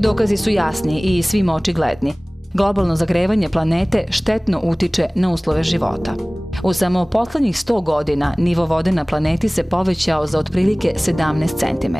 Dokazi su jasni i svima očigledni. Globalno zagrevanje planete štetno utiče na uslove života. U samo poslednjih 100 godina nivo vode na planeti se povećao za otprilike 17 cm.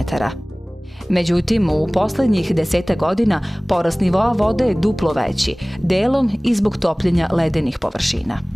Međutim, u poslednjih deseta godina porast nivoa vode je duplo veći, delom i zbog topljenja ledenih površina.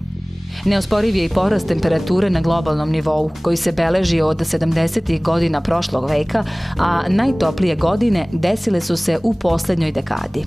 Neosporiv je i porast temperature na globalnom nivou, koji se beleži od 70. godina prošlog veka, a najtoplije godine desile su se u poslednjoj dekadi.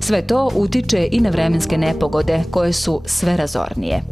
Sve to utiče i na vremenske nepogode, koje su sve razornije.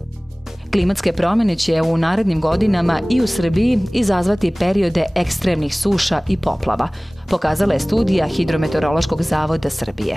Klimatske promene će u narednim godinama i u Srbiji izazvati periode ekstremnih suša i poplava, pokazala je studija Hidrometeorološkog zavoda Srbije.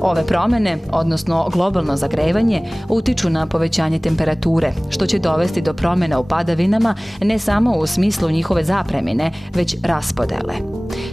Ove promene, odnosno globalno zagrevanje, utiču na povećanje temperature, što će dovesti do promena u padavinama ne samo u smislu njihove zapremine, već raspodele.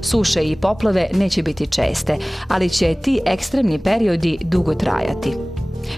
Suše i poplave neće biti česte, ali će ti ekstremni periodi dugo trajati.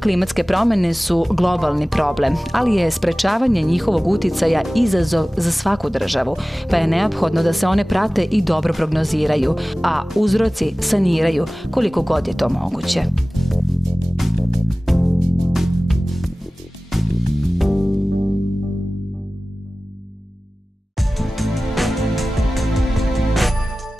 Klimatske promene su globalni problem, ali je sprečavanje njihovog uticaja izazov za svaku državu, pa je neophodno da se one prate i dobro prognoziraju, a uzroci saniraju koliko god je to moguće.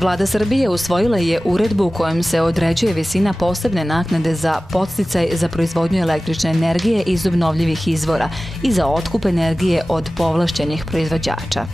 Vlada Srbije usvojila je uredbu u kojem se određuje visina posebne naknade za podsticaj za proizvodnju električne energije iz obnovljivih izvora i za otkup energije od povlašćenih proizvođača.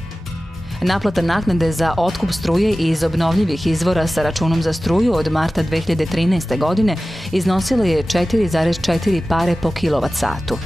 Naplata naknade za otkup struje iz obnovljivih izvora sa računom za struju od marta 2013. godine iznosila je 4,4 pare po kilovat satu.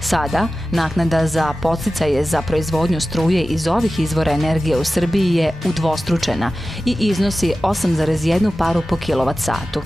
Sada, naknada za podsticaje za proizvodnju struje iz ovih izvora energije u Srbiji je udvostručena i iznosi 8,1 paru po kilovat satu.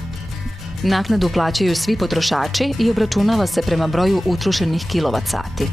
Naknadu plaćaju svi potrošači i obračunava se prema broju utrošenih kilovat sati.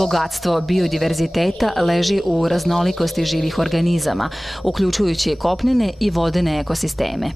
Bogatstvo biodiverziteta leži u raznolikosti živih organizama, uključujući kopnene i vodene ekosisteme.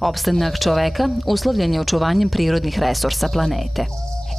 Opstanak čoveka uslovljen je očuvanjem prirodnih resursa planete.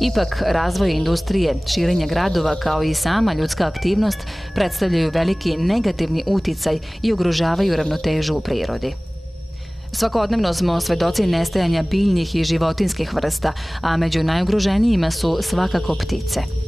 Ipak, razvoj industrije, širenje gradova kao i sama ljudska aktivnost predstavljaju veliki negativni uticaj i ugrožavaju ravnotežu u prirodi. Svakodnevno smo svedoci nestajanja biljnih i životinskih vrsta, a među najugroženijima su svakako ptice –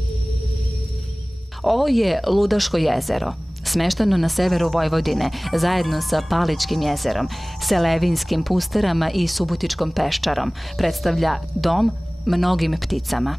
Ovo je Ludaško jezero, smešteno na severu Vojvodine, zajedno sa Paličkim jezerom, Selevinskim pusterama i Subotičkom peščarom, predstavlja dom mnogim pticama.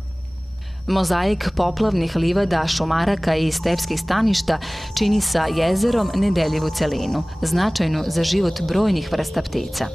Mozaik poplavnih livada, šumaraka i stepskih staništa čini sa jezerom nedeljivu celinu, značajnu za život brojnih vrsta ptica.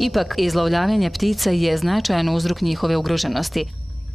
Ipak, izlovljavanje ptica je značajan uzrok njihove ugroženosti,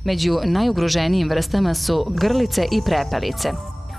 Među najugroženijim vrstama su grlice i prepelice.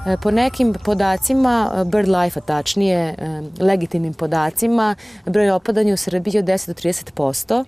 E, po nekim podacima, e, BirdLife-a tačnije, e, legitimnim podacima, broj opadanja u Srbiji je od 10 do 30%.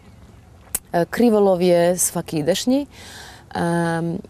Krivolov je svakidašnji.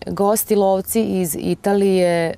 Gosti lovci iz Italije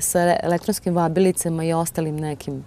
sa elektronskim vabilicama i ostalim nekim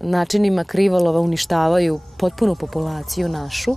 načinima krivolova uništavaju potpunu populaciju našu.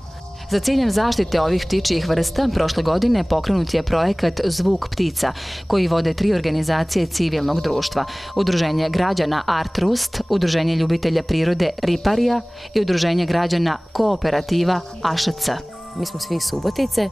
Za ciljem zaštite ovih ptičijih vrsta, prošle godine pokrenut je projekat Zvuk ptica, koji vode tri organizacije civilnog društva. Udruženje građana Art Rust, Udruženje ljubitelja prirode Riparija i Udruženje građana Kooperativa AŠC. Mi smo svi Subotice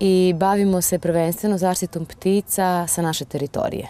i bavimo se prvenstveno zaštitom ptica sa naše teritorije.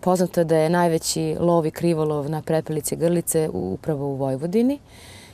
Poznato je da je najveći lov i krivolov na prepelice grlice upravo u Vojvodini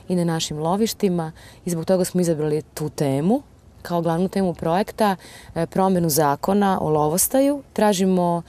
i na našim lovištima i zbog toga smo izabrali tu temu kao glavnu temu projekta e, promenu zakona o lovostaju. Tražimo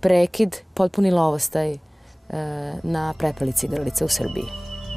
prekid, potpuni lovostaj e, na prepelici grlice u Srbiji.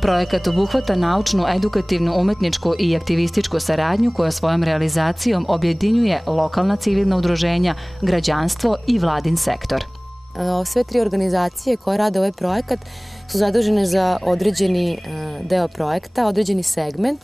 Projekat obuhvata naučnu, edukativnu, umetničku i aktivističku saradnju koja svojom realizacijom objedinjuje lokalna civilna udruženja, građanstvo i vladin sektor. E, sve tri organizacije koje rade ovaj projekat su zadužene za određeni e, deo projekta, određeni segment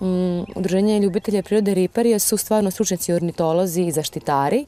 Mm, Udruženje ljubitelja prirode Riparija su stvarno stručnjaci ornitolozi i zaštitari.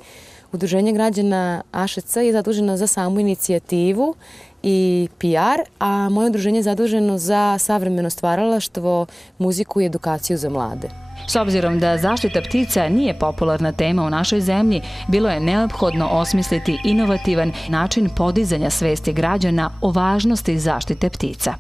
Udruženje građana AŠC je zaduženo za samu inicijativu i PR, a moje udruženje je zaduženo za savremeno stvaralaštvo, muziku i edukaciju za mlade. S obzirom da zaštita ptica nije popularna tema u našoj zemlji, bilo je neophodno osmisliti inovativan način podizanja svesti građana o važnosti zaštite ptica.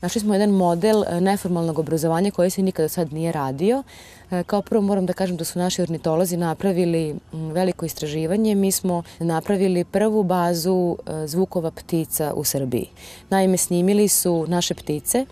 Našli smo jedan model e, neformalnog obrazovanja koji se nikada sad nije radio. E, kao prvo moram da kažem da su naši ornitolozi napravili veliko istraživanje. Mi smo napravili prvu bazu e, zvukova ptica u Srbiji. Naime, snimili su naše ptice,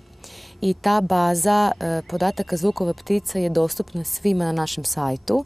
i ta baza podataka zvukova ptica je dostupna svima na našem sajtu.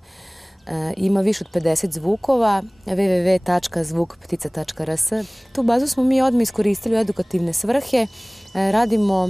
Ima više od 50 zvukova, www.zvukptica.rs. Tu bazu smo mi odmah iskoristili u edukativne svrhe. Radimo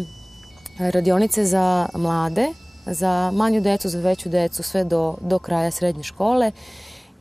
radionice za mlade, za manju decu, za veću decu, sve do, do kraja srednje škole.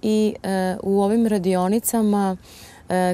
I e, u ovim radionicama e,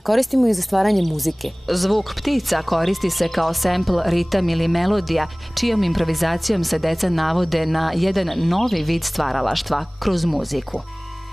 koristimo ih za stvaranje muzike. Zvuk ptica koristi se kao sample, ritam ili melodija, čijom improvizacijom se deca navode na jedan novi vid stvaralaštva kroz muziku.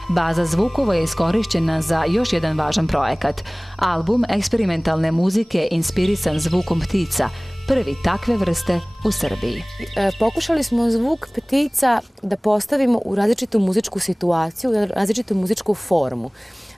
Baza zvukova je iskorišćena za još jedan važan projekat, album eksperimentalne muzike inspirisan zvukom ptica, prvi takve vrste u Srbiji. E, pokušali smo zvuk ptica da postavimo u različitu muzičku situaciju, u različitu muzičku formu.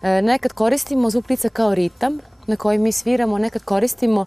E, nekad koristimo zvuk ptica kao ritam na koji mi sviramo, nekad koristimo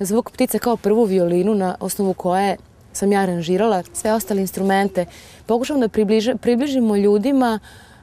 zvuk ptica kao prvu violinu na osnovu koje sam ja aranžirala sve ostale instrumente. Pokušamo da približe, približimo ljudima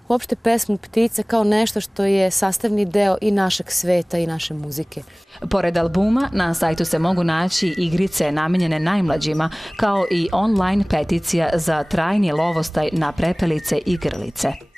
uopšte pesmu ptica kao nešto što je sastavni deo i našeg sveta i naše muzike. Pored albuma, na sajtu se mogu naći igrice namenjene najmlađima, kao i online peticija za trajni lovostaj na prepelice i grlice.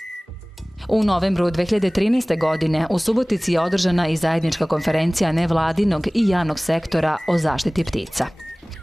U novembru 2013. godine u Subotici je održana i zajednička konferencija nevladinog i javnog sektora o zaštiti ptica.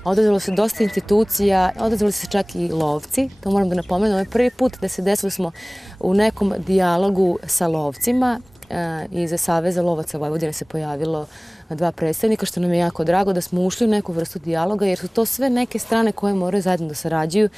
Odazvalo se dosta institucija, odazvali se čak i lovci, to moram da napomenem. Ovo je prvi put da se desilo smo u nekom dijalogu sa lovcima e, iza Saveza lovaca Vojvodine se pojavilo dva predstavnika, što nam je jako drago da smo ušli u neku vrstu dijaloga, jer su to sve neke strane koje moraju zajedno da sarađuju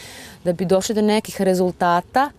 da bi došli do nekih rezultata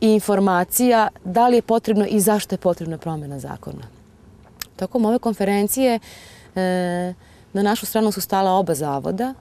i informacija da li je potrebno i zašto je potrebna promjena zakona. Tokom ove konferencije e, Na našu stranu su stala oba zavoda,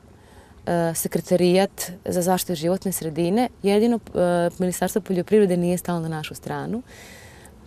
e, sekretarijat za zaštitu životne sredine. Jedino e, Ministarstvo poljoprivrede nije stalo na našu stranu.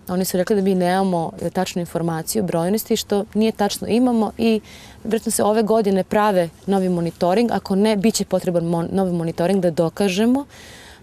Oni su rekli da mi nemamo tačnu informaciju o brojnosti, što nije tačno imamo i vjerojatno se ove godine prave novi monitoring. Ako ne, bit će potreban novi monitoring da dokažemo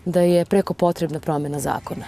da je preko potrebna promjena zakona.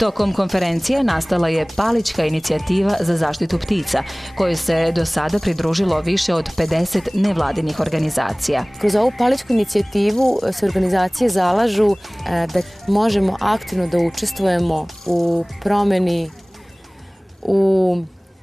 Tokom konferencije nastala je Palićka inicijativa za zaštitu ptica, kojoj se do sada pridružilo više od 50 nevladinih organizacija. Kroz ovu Palićku inicijativu se organizacije zalažu e, da možemo aktivno da učestvujemo u promeni u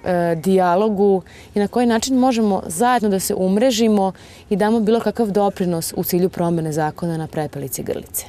e, dijalogu i na koji način možemo zajedno da se umrežimo i damo bilo kakav doprinos u cilju promene zakona na prepelici grlice.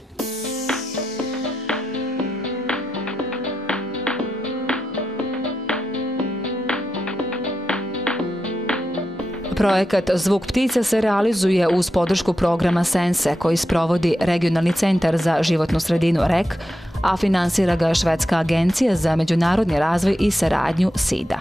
Projekat Zvuk ptica se realizuje uz podršku programa Sense koji sprovodi Regionalni centar za životnu sredinu REK, a finansira ga Švedska agencija za međunarodni razvoj i saradnju SIDA.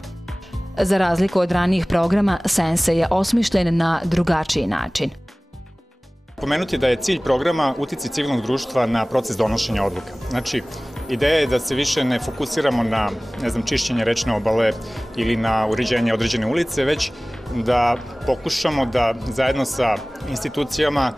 Za razliku od ranijih programa, Sense je osmišljen na drugačiji način. Pomenuti da je cilj programa utici civilnog društva na proces donošenja odluka. Znači, Ideja je da se više ne fokusiramo na, ne znam, čišćenje rečne obale ili na uređenje određene ulice, već da pokušamo da zajedno sa institucijama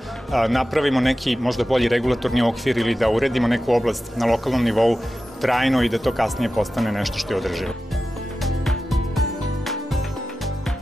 napravimo neki možda bolji regulatorni okvir ili da uredimo neku oblast na lokalnom nivou trajno i da to kasnije postane nešto što je održivo.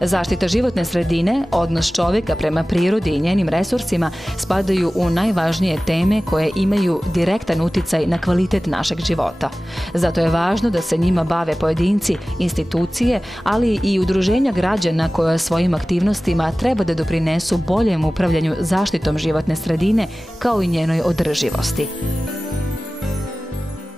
Zaštita životne sredine, odnos čoveka prema prirodi i njenim resursima spadaju u najvažnije teme koje imaju direktan uticaj na kvalitet našeg života. Zato je važno da se njima bave pojedinci, institucije, ali i udruženja građana koja svojim aktivnostima treba da doprinesu boljem upravljanju zaštitom životne sredine kao i njenoj održivosti.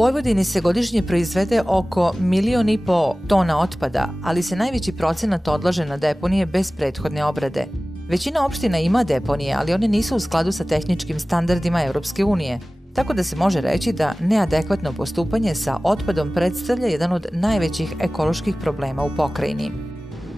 Vojvodini se godišnje proizvede oko milion i po tona otpada, ali se najveći procenat odlaže na deponije bez prethodne obrade. Većina opština ima deponije, ali one nisu u skladu sa tehničkim standardima Europske unije, tako da se može reći da neadekvatno postupanje sa otpadom predstavlja jedan od najvećih ekoloških problema u pokrajini.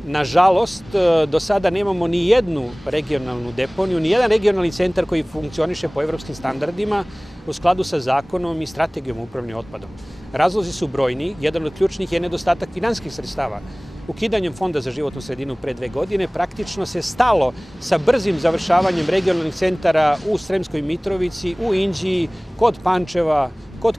Nažalost, e, do sada nemamo ni jednu regionalnu deponiju, ni jedan regionalni centar koji funkcioniše po evropskim standardima u skladu sa zakonom i strategijom upravljanja otpadom. Razlozi su brojni, jedan od ključnih je nedostatak finanskih sredstava. Ukidanjem Fonda za životnu sredinu pre dve godine praktično se stalo sa brzim završavanjem regionalnih centara u Sremskoj Mitrovici, u Inđiji, kod Pančeva, kod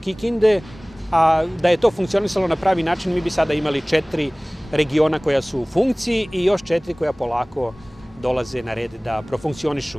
Kikinde, a da je to funkcionisalo na pravi način mi bi sada imali četiri regiona koja su u funkciji i još četiri koja polako dolaze na red da profunkcionišu.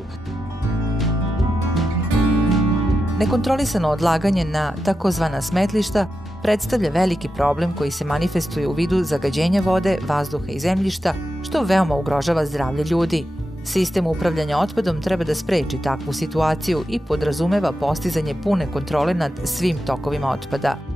Nekontrolisano odlaganje na takozvana smetlišta predstavlja veliki problem koji se manifestuje u vidu zagađenja vode, vazduha i zemljišta, što veoma ugrožava zdravlje ljudi. Sistem upravljanja otpadom treba da spreči takvu situaciju i podrazumeva postizanje pune kontrole nad svim tokovima otpada.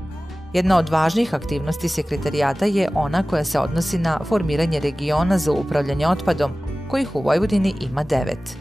Jedna od važnijih aktivnosti sekretarijata je ona koja se odnosi na formiranje regiona za upravljanje otpadom, kojih u Vojvodini ima devet.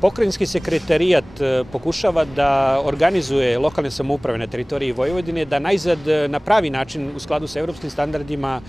Pokrajinski sekretarijat e, pokušava da organizuje lokalne samouprave na teritoriji Vojvodine, da najzad e, na pravi način u skladu sa evropskim standardima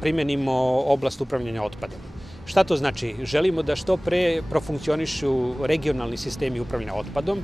primenimo oblast upravljanja otpadom. Šta to znači? Želimo da što pre profunkcionišu regionalni sistemi upravljanja otpadom,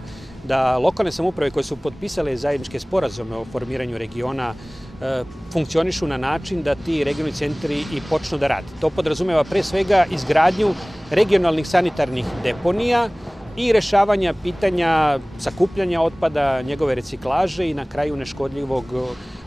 da lokalne samuprave koje su potpisale zajedničke sporazume o formiranju regiona e, funkcionišu na način da ti regionalni centri i počnu da rade. To podrazumeva pre svega izgradnju regionalnih sanitarnih deponija i rešavanja pitanja sakupljanja otpada, njegove reciklaže i na kraju neškodljivog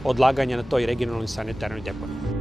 odlaganja na toj regionalnoj sanitarnoj deponiji.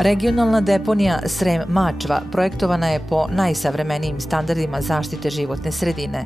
Regionalna deponija Srem Mačva projektovana je po najsavremenijim standardima zaštite životne sredine.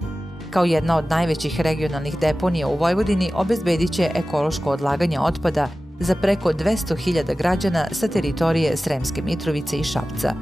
Kao jedna od najvećih regionalnih deponija u Vojvodini obezbedit će ekološko odlaganje otpada za preko 200.000 građana sa teritorije Sremske Mitrovice i Šapca.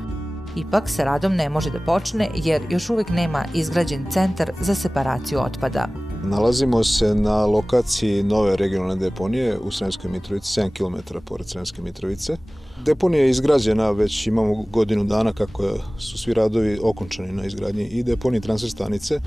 Ipak sa radom ne može da počne jer još uvek nema izgrađen centar za separaciju otpada. Nalazimo se na lokaciji nove regionalne deponije u Sremskoj Mitrovici, 7 km pored Sremske Mitrovice. Deponija je izgrađena, već imamo godinu dana kako su svi radovi okončani na izgradnji i deponije transfer stanice.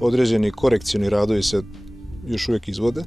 Određeni korekcioni radovi se još uvijek izvode,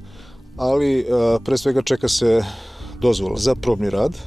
ali e, pre svega čeka se dozvola za probni rad e,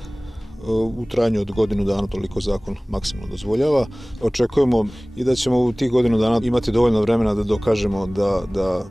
u trajanju od godinu dana, toliko zakon maksimalno dozvoljava. Očekujemo i da ćemo u tih godinu dana imati dovoljno vremena da dokažemo da, da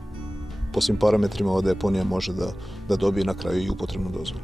po svim parametrima ova deponija može da, da dobije na kraju i upotrebnu dozvolu.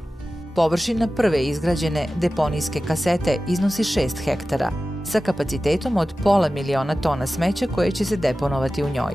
Površina prve izgrađene deponijske kasete iznosi 6 hektara, sa kapacitetom od pola miliona tona smeća koje će se deponovati u njoj.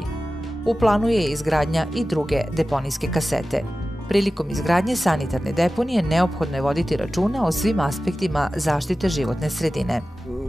U planu je izgradnja i druge deponijske kasete. Prilikom izgradnje sanitarne deponije neophodno je voditi računa o svim aspektima zaštite životne sredine.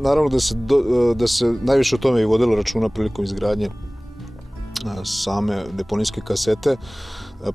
Naravno da se, da se najviše o tome i vodilo računa prilikom izgradnje same deponijske kasete,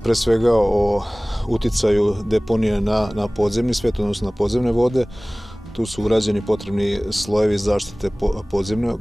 pre svega o uticaju deponije na, na podzemni svet, odnosno na podzemne vode. Tu su urađeni potrebni slojevi zaštite podzemnog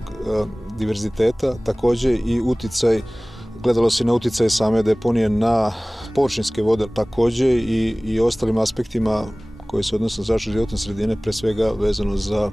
diverziteta, takođe i uticaj gledalo se na uticaj same deponije na površinske vode, takođe i, i ostalim aspektima koji se odnose na zaštitu životne sredine, pre svega vezano za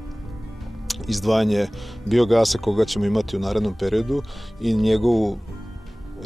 izdvajanje biogasa koga ćemo imati u narednom periodu i njegovu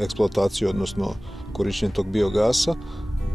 eksploataciju, odnosno korišćenje tog biogasa.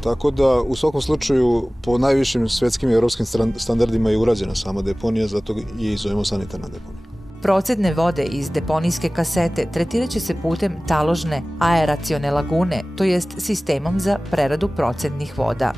Tako da u svakom slučaju po najvišim svetskim i evropskim standardima je urađena sama deponija, zato je i zovemo sanitarna deponija. Procedne vode iz deponijske kasete tretiraće se putem taložne aeracione lagune, to jest sistemom za preradu procednih voda.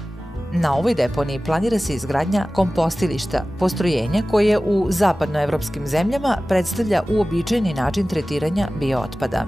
Na ovoj deponiji planira se izgradnja kompostilišta, postrojenja koje u zapadnoevropskim zemljama predstavlja uobičajeni način tretiranja biootpada.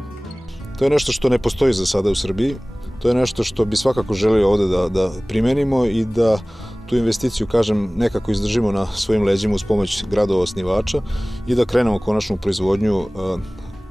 To je nešto što ne postoji za sada u Srbiji. To je nešto što bi svakako želio ovde da, da primenimo i da tu investiciju, kažem, nekako izdržimo na svojim leđima uz pomoć gradova osnivača i da krenemo konačnu proizvodnju e,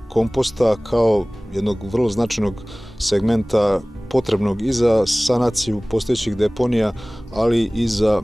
komposta kao jednog vrlo značajnog segmenta potrebnog i za sanaciju postojećih deponija, ali i za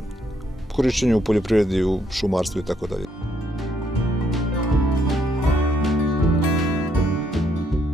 korišćenje u poljoprivredi, u šumarstvu i tako dalje.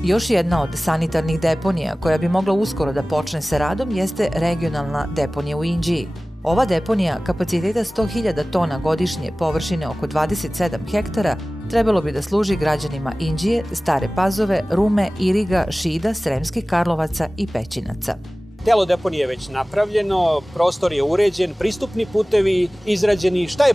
Još jedna od sanitarnih deponija koja bi mogla uskoro da počne sa radom jeste regionalna deponija u Inđiji. Ova deponija kapaciteta 100.000 tona godišnje površine oko 27 hektara trebalo bi da služi građanima Inđije, Stare Pazove, Rume, Iriga, Šida, Sremskih Karlovaca i Pećinaca. Telo deponije je već napravljeno, prostor je uređen, pristupni putevi izrađeni. Šta je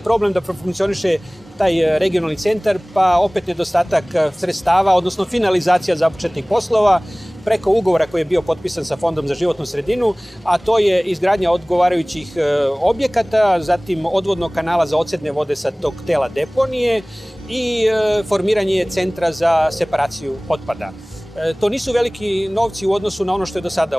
problem da profunkcioniše taj e, regionalni centar? Pa opet nedostatak e, sredstava, odnosno finalizacija započetih poslova preko ugovora koji je bio potpisan sa Fondom za životnu sredinu, a to je izgradnja odgovarajućih e, objekata, zatim odvodnog kanala za ocedne vode sa tog tela deponije i formiranje centra za separaciju otpada. E, to nisu veliki novci u odnosu na ono što je do sada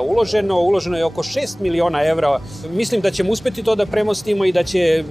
uloženo. Uloženo je oko 6 miliona evra. Mislim da ćemo uspeti to da premostimo i da će e,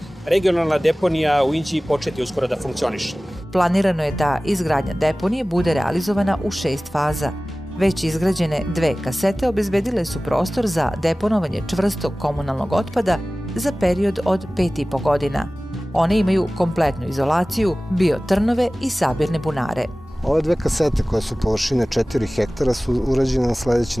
regionalna deponija u Inđiji početi uskoro da funkcioniše. Planirano je da izgradnja deponije bude realizovana u šest faza. Već izgrađene dve kasete obezbedile su prostor za deponovanje čvrstog komunalnog otpada za period od pet i po godina. One imaju kompletnu izolaciju, biotrnove i sabirne bunare. Ove dve kasete koje su površine 4 hektara su urađene na sledeći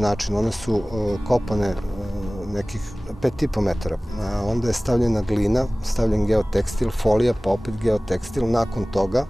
način. One su uh, kopane uh, nekih 5,5 metara. Uh, onda je stavljena glina, stavljen geotekstil, folija, pa opet geotekstil. Nakon toga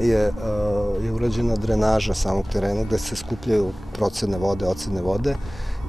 je, je urađena drenaža samog terena gde se skupljaju procedne vode, ocedne vode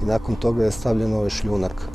i nakon toga je stavljen ovaj šljunak.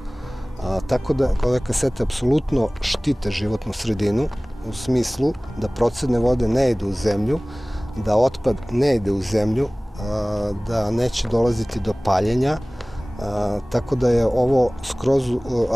A, tako da ove kasete apsolutno štite životnu sredinu u smislu da procedne vode ne idu u zemlju, da otpad ne ide u zemlju, da neće dolaziti do paljenja, tako da je ovo skroz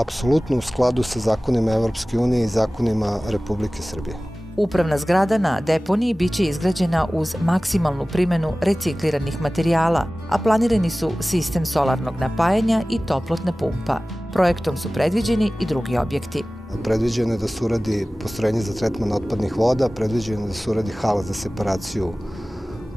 apsolutno u skladu sa zakonima Evropske unije i zakonima Republike Srbije. Upravna zgrada na deponiji biće izgrađena uz maksimalnu primenu recikliranih materijala, a planirani su sistem solarnog napajanja i toplotna pumpa. Projektom su predviđeni i drugi objekti. Predviđeno je da se uradi postrojenje za tretman otpadnih voda, predviđeno je da se uradi hala za separaciju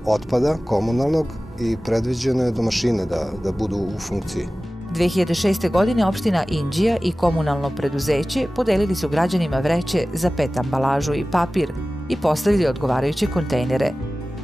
otpada komunalnog i predviđeno je domašine da, da budu u funkciji. 2006. godine opština Inđija i komunalno preduzeće podelili su građanima vreće za pet ambalažu i papir i postavili odgovarajuće kontejnere.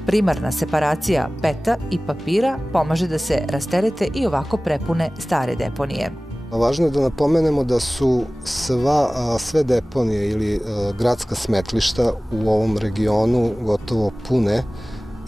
Primarna separacija peta i papira pomaže da se rasterete i ovako prepune stare deponije. Važno je da napomenemo da su sva, sve deponije ili gradska smetlišta u ovom regionu gotovo pune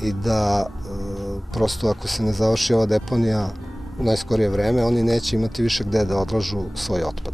i da prosto ako se ne završi ova deponija u najskorije vreme, oni neće imati više gde da odlažu svoj otpad.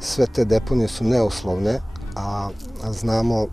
Sve te deponije su neuslovne, a znamo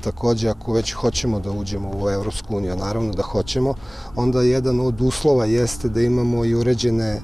takođe ako već hoćemo da uđemo u Evropsku uniju, naravno da hoćemo, onda jedan od uslova jeste da imamo i uređene e,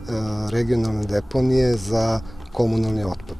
regionalne deponije za komunalni otpad.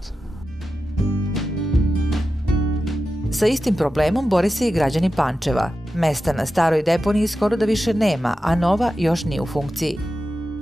Sa istim problemom bore se i građani Pančeva. Mesta na staroj deponiji skoro da više nema, a nova još nije u funkciji.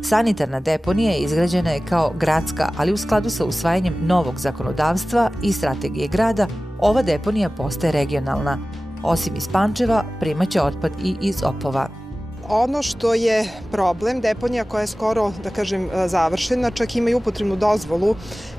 Sanitarna deponija izgrađena je kao gradska, ali u skladu sa usvajanjem novog zakonodavstva i strategije grada, ova deponija postaje regionalna. Osim iz Pančeva, primaće otpad i iz Opova. Ono što je problem, deponija koja je skoro, da kažem, završena, čak ima i upotrebnu dozvolu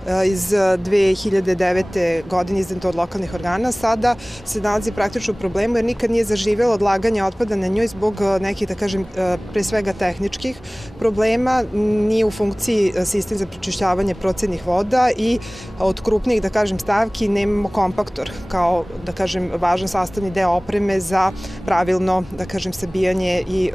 Eh, iz 2009. Eh, godine izdenta od lokalnih organa, sada se nalazi praktično u problemu jer nikad nije zaživelo odlaganje otpada na njoj zbog nekih, da kažem, pre svega tehničkih problema, nije u funkciji sistem za prečišćavanje procednih voda i od krupnijih, da kažem, stavki nemamo kompaktor kao, da kažem, važan sastavni deo opreme za pravilno, da kažem, sabijanje i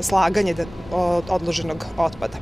slaganje da, odloženog otpada.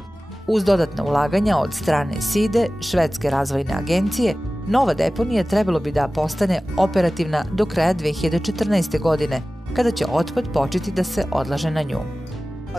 Uz dodatna ulaganja od strane SIDE, Švedske razvojne agencije, nova deponija trebalo bi da postane operativna do kraja 2014. godine, kada će otpad početi da se odlaže na nju.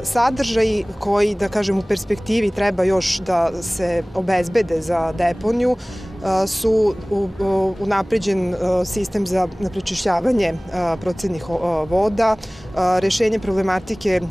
Sadržaj koji, da kažem, u perspektivi treba još da se obezbede za deponiju su unapređen sistem za prečišćavanje procednih voda, rešenje problematike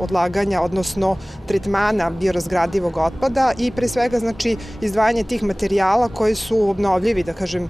odlaganja, odnosno tretmana biorazgradivog otpada i pre svega znači izdvajanje tih materijala koji su obnovljivi, da kažem,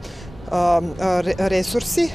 resursi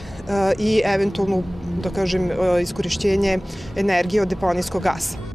i eventualno da kažem, iskorišćenje energije od deponijskog gasa.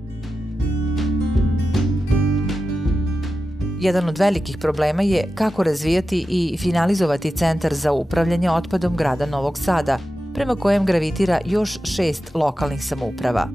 Jedan od velikih problema je kako razvijati i finalizovati centar za upravljanje otpadom grada Novog Sada, prema kojem gravitira još šest lokalnih samouprava.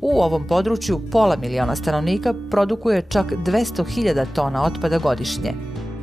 U ovom području pola miliona stanovnika produkuje čak 200.000 tona otpada godišnje.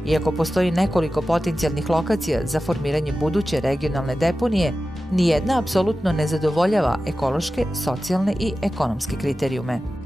Iako postoji nekoliko potencijalnih lokacija za formiranje buduće regionalne deponije, nijedna apsolutno ne zadovoljava ekološke, socijalne i ekonomske kriterijume.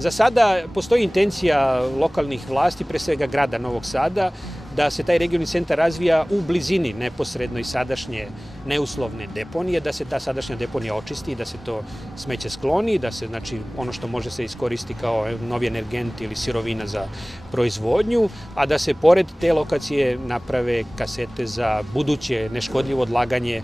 Za sada postoji intencija lokalnih vlasti, pre svega grada Novog Sada, da se taj regionalni centar razvija u blizini neposrednoj sadašnje neuslovne deponije, da se ta sadašnja deponija očisti, da se to smeće skloni, da se znači, ono što može se iskoristi kao novi energent ili sirovina za proizvodnju, a da se pored te lokacije naprave kasete za buduće neškodljivo odlaganje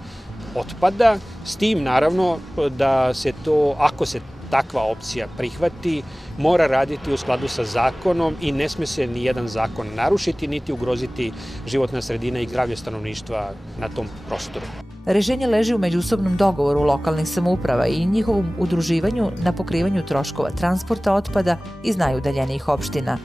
otpada, s tim naravno da se to, ako se takva opcija prihvati, mora raditi u skladu sa zakonom i ne sme se ni jedan zakon narušiti, niti ugroziti životna sredina i zdravlje stanovništva na tom prostoru. Rešenje leži u međusobnom dogovoru lokalnih samouprava i njihovom udruživanju na pokrivanju troškova transporta otpada iz najudaljenijih opština.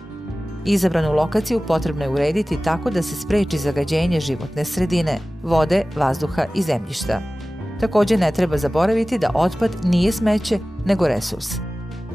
Izabranu lokaciju potrebno je urediti tako da se spreči zagađenje životne sredine, vode, vazduha i zemljišta. Takođe ne treba zaboraviti da otpad nije smeće, nego resurs.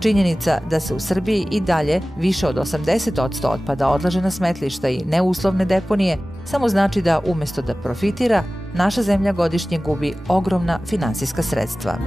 Činjenica da se u Srbiji i dalje više od 80% otpada odlaže na smetlišta i neuslovne deponije samo znači da umesto da profitira, naša zemlja godišnje gubi ogromna finansijska sredstva.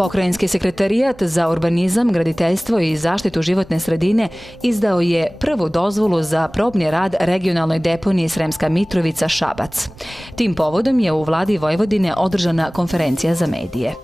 Pokrajinski sekretarijat za urbanizam, graditeljstvo i zaštitu životne sredine izdao je prvu dozvolu za probni rad regionalnoj deponiji Sremska Mitrovica Šabac. Tim povodom je u vladi Vojvodine održana konferencija za medije.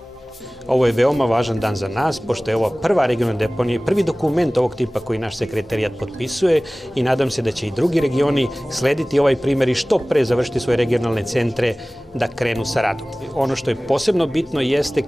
Ovo je veoma važan dan za nas, pošto je ovo prva regionalna deponija, prvi dokument ovog tipa koji naš sekretarijat potpisuje i nadam se da će i drugi regioni slediti ovaj primer i što pre završiti svoje regionalne centre da krenu sa radom. Ono što je posebno bitno jeste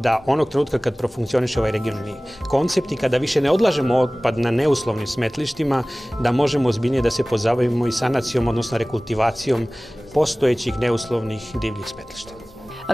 da onog trenutka kad profunkcioniše ovaj regionalni koncept i kada više ne odlažemo otpad na neuslovnim smetlištima, da možemo ozbiljnije da se pozabavimo i sanacijom, odnosno rekultivacijom postojećih neuslovnih divljih smetlišta.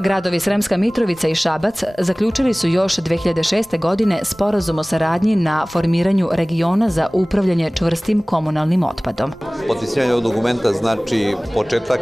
Gradovi Sremska Mitrovica i Šabac zaključili su još 2006. godine sporazum o saradnji na formiranju regiona za upravljanje čvrstim komunalnim otpadom. Potpisivanje ovog dokumenta znači početak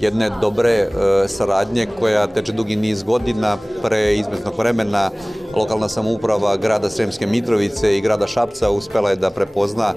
jedne dobre e, saradnje koja teče dugi niz godina pre izmetnog vremena lokalna samouprava grada Sremske Mitrovice i grada Šapca uspela je da prepozna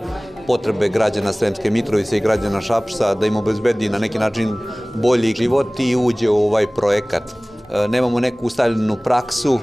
potrebe građana Sremske Mitrovice i građana Šapca da im obezbedi na neki način bolji život i uđe u ovaj projekat. E, nemamo neku ustaljenu praksu, e,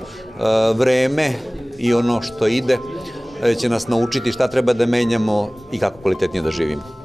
vreme i ono što ide će nas naučiti šta treba da menjamo i kako kvalitetnije da živimo.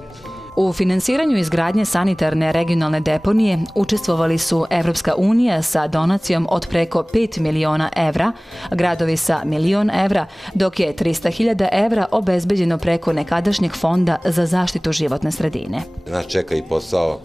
U finansiranju izgradnje sanitarne regionalne deponije učestvovali su Evropska unija sa donacijom od preko 5 miliona evra, gradovi sa milion evra, dok je 300.000 evra obezbeđeno preko nekadašnjeg fonda za zaštitu životne sredine. Nas čeka i posao,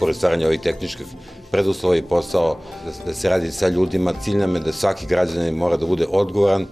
pored stvaranja ovih tehničkih preduslova i posao da, se radi sa ljudima, cilj nam je da svaki građanin mora da bude odgovoran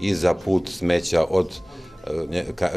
i za put smeća od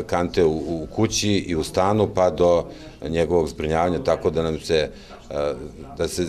kante u, kući i u stanu pa do njegovog zbrinjavanja tako da nam se e, da se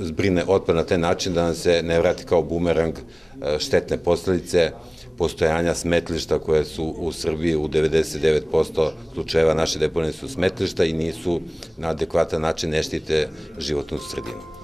zbrine otpad na taj način da nam se ne vrati kao bumerang e, štetne posledice postojanja smetlišta koje su u Srbiji u 99% slučajeva naše deponije su smetlišta i nisu na adekvatan način neštite životnu sredinu.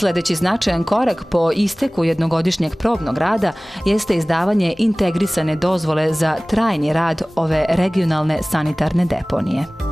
Sledeći značajan korak po isteku jednogodišnjeg probnog rada jeste izdavanje integrisane dozvole za trajni rad ove regionalne sanitarne deponije.